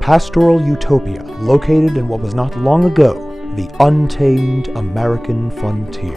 Pastoral utopia located in what was not long ago the untamed American frontier,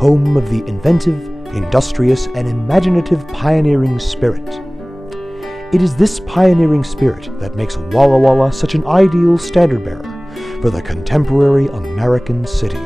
home of the inventive, industrious, and imaginative pioneering spirit. It is this pioneering spirit that makes Walla Walla such an ideal standard bearer for the contemporary American city.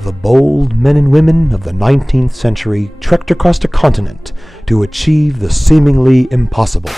The bold men and women of the 19th century trekked across a continent to achieve the seemingly impossible.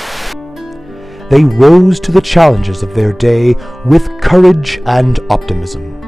They rose to the challenges of their day with courage and optimism.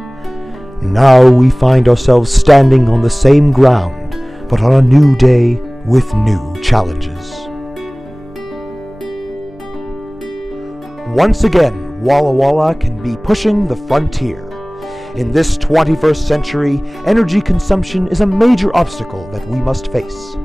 Now we find ourselves standing on the same ground, but on a new day with new challenges. Once again, Walla Walla can be pushing the frontier. In this 21st century, energy consumption is a major obstacle that we must face.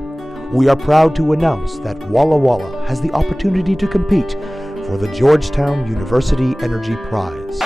We are proud to announce that Walla Walla has the opportunity to compete for the Georgetown University Energy Prize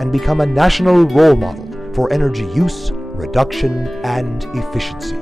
and become a national role model for energy use, reduction, and efficiency.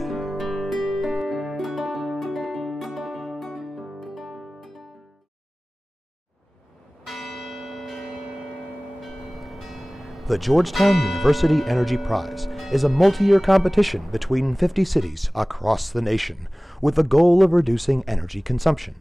The Georgetown University Energy Prize is a multi-year competition between 50 cities across the nation with the goal of reducing energy consumption.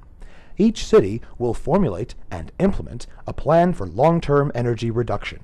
Each city will formulate and implement a plan for long-term energy reduction.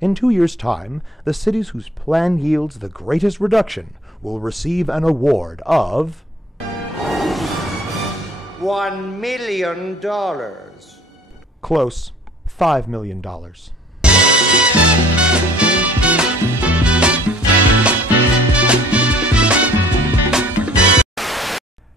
In two years' time, the cities whose plan yields the greatest reduction will receive an award of One million dollars. close $5 million.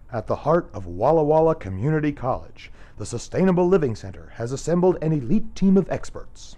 At the heart of Walla Walla Community College, the Sustainable Living Center has assembled an elite team of experts.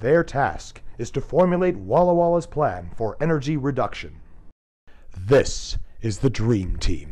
Their task is to formulate Walla Walla's plan for energy reduction. This is the Dream Team.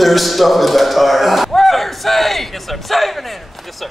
There's stuff in that tire. Word, save! Yes, sir. Saving energy. Yes, sir.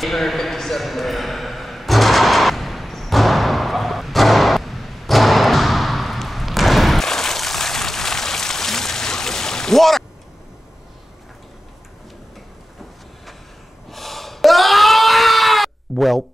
857 million. Water! Well,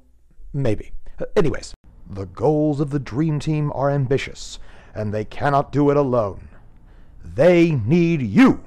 maybe. Anyways, the goals of the Dream Team are ambitious, and they cannot do it alone. They need you!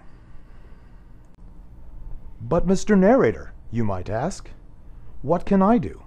But, Mr. Narrator, you might ask, what can I do?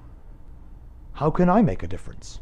How can I make a difference?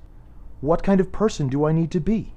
What kind of person do I need to be?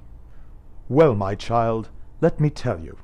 Well, my child, let me tell you.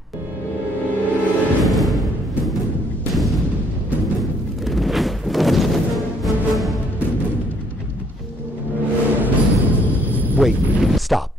Wait, stop.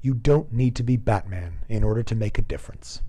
You don't need to be Batman in order to make a difference.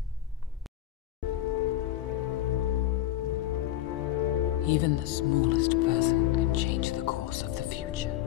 Even the smallest person can change the course of the future.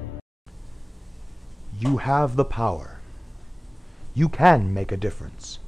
You have the power. You can make a difference.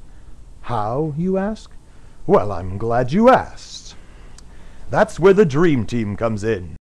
How, you ask? Well, I'm glad you asked. That's where the Dream Team comes in.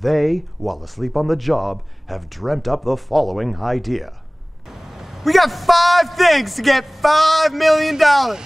They, while asleep on the job, have dreamt up the following idea. We got five things to get five million dollars.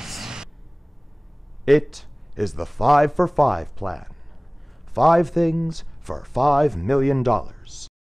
It is the 5 for 5 plan. Five things for $5 million.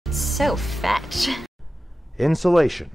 So fetch. Insulation,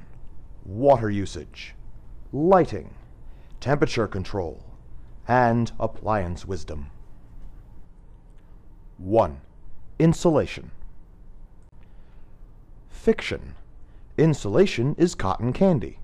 water usage, lighting, temperature control, and appliance wisdom. 1. Insulation. Fiction. Insulation is cotton candy.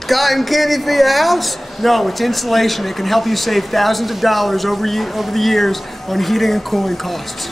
Cotton candy for your house? No, it's insulation. It can help you save thousands of dollars over ye- over the years on heating and cooling costs.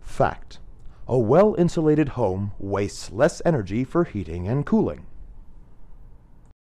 Fact. A well insulated home wastes less energy for heating and cooling.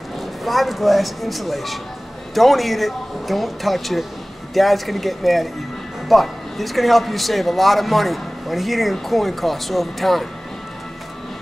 Fiberglass insulation. Don't eat it. Don't touch it. Dad's gonna get mad at you. but this can help you save a lot of money on heating and cooling costs over time.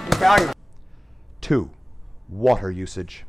Invaluable. 2. Water usage.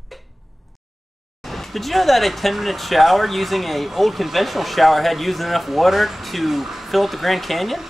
Did you know that a 10 minute shower using a old conventional shower head used enough water to fill up the Grand Canyon?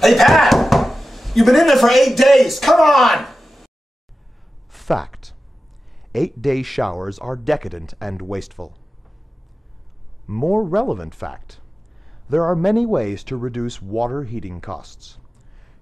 Hey, Pat! You've been in there for eight days. Come on! Fact. Eight day showers are decadent and wasteful. More relevant fact. There are many ways to reduce water heating costs.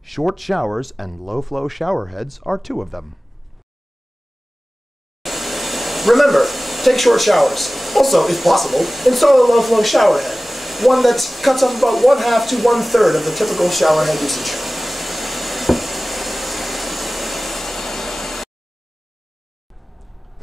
Short showers and low flow shower heads are two of them. Remember, take short showers. Also, if possible, install a low flow shower head. One that cuts off about one half to one third of the typical shower head usage.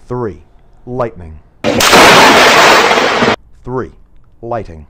Three. Lightning. Three. Lighting.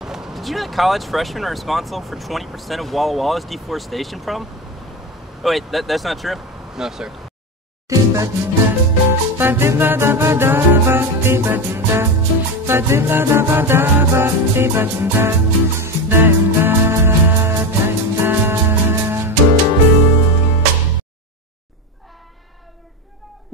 Did you know that college freshmen are responsible for 20% of Walla Walla's deforestation problem? Oh wait, that, that's not true? No, sir.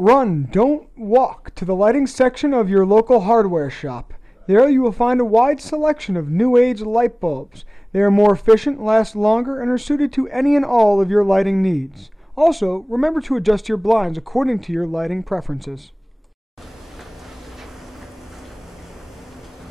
Run, don't walk to the lighting section of your local hardware shop. There you will find a wide selection of new age light bulbs. They are more efficient, last longer, and are suited to any and all of your lighting needs. Also, remember to adjust your blinds according to your lighting preferences.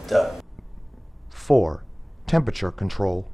Duh. 4. Temperature control.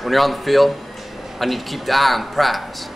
When you're on the field, I need to keep the eye on the prize.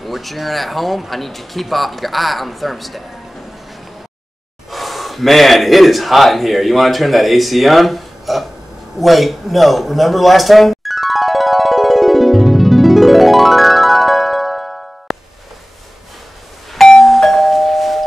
When you're cheering at home, I need you to keep out your eye on the thermostat. Man, it is hot in here. You want to turn that AC on? Uh, wait, no. Remember last time?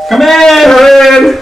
Come in!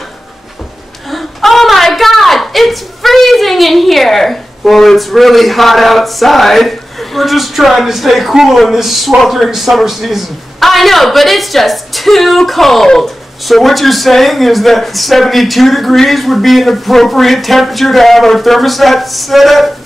Oh my god, it's freezing in here! Well, it's really hot outside. We're just trying to stay cool in this sweltering summer season. I know, but it's just too cold. So what you're saying is that 72 degrees would be an appropriate temperature to have our thermostat set at?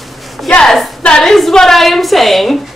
Yes, that is what I am saying.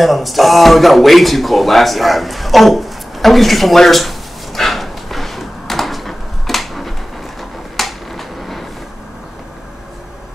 Let's turn the fan on instead. Oh, it got way too cold last time. Oh, I'm gonna strip some layers.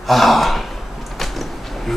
Ah.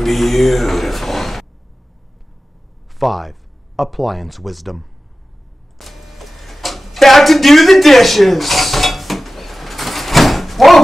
Beautiful. 5. Appliance wisdom. Back to do the dishes.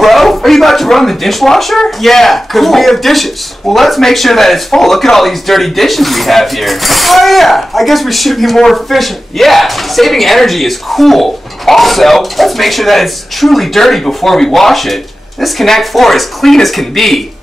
Bro! Are you about to run the dishwasher? Yeah, because we have dishes. Well, let's make sure that it's full. Look at all these dirty dishes we have here. Oh yeah, I guess we should be more efficient. Yeah, saving energy is cool. Also, let's make sure that it's truly dirty before we wash it. This Connect 4 is clean as can be.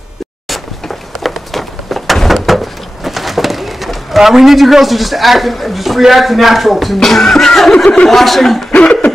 Uh, we need you girls to just act, and just react natural to me washing.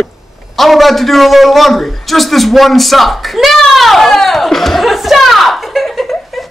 I'm about to do a load of laundry. Just this one sock. No! Stop!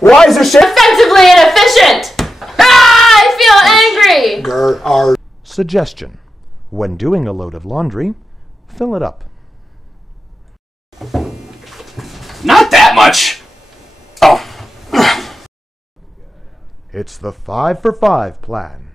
Why is there shit? Offensively inefficient! Ah, I feel angry! Gert, our Suggestion. When doing a load of laundry, fill it up. Not that much. Oh, It's the 5 for 5 plan.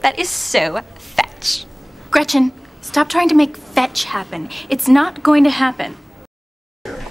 That is so fetch. Gretchen, stop trying to make fetch happen. It's not going to happen.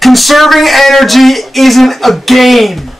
Conserving energy isn't a game.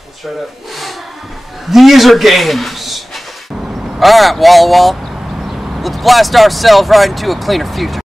These are games. Alright, Walla Walla. Let's blast ourselves right into a cleaner future.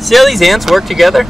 See how these ants work together?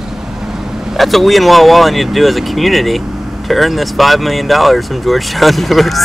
That's what we in Walla Walla need to do as a community to earn this $5 million from Georgetown University.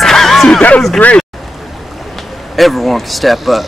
that was great. Everyone can step up.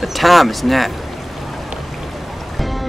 The time is now.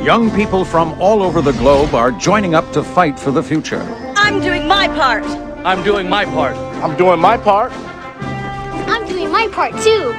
Young people from all over the globe are joining up to fight for the future. I'm doing my part. I'm doing my part. I'm doing my part. I'm doing my part too.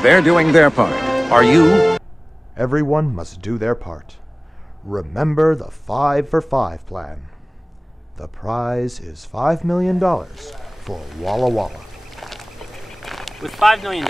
They're doing their part. Are you? Everyone must do their part. Remember the 5 for 5 plan. The prize is $5 million for Walla Walla. With $5 million,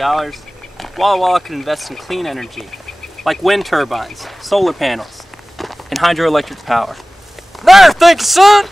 Walla Walla could invest in clean energy, like wind turbines, solar panels, and hydroelectric power. There, thank you, son!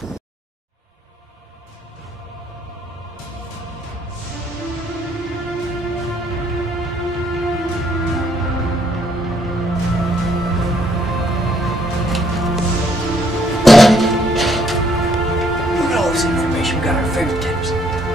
Look at all this information we got at our fingertips.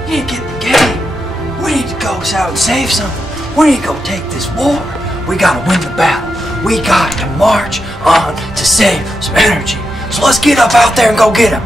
You need to get the game. We need to go out and save something. We need to go take this war. We gotta win the battle. We got to march on to save some energy. So let's get up out there and go get them.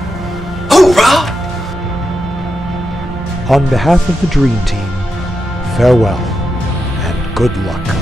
Hoorah! On behalf of the Dream Team, farewell and good luck.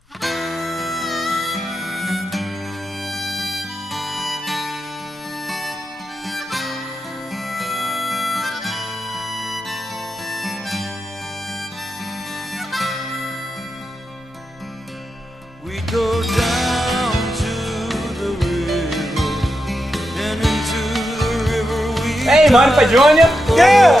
Hey, mind if I join you? Yeah!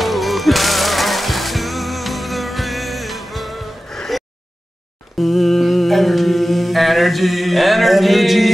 Energy. Energy.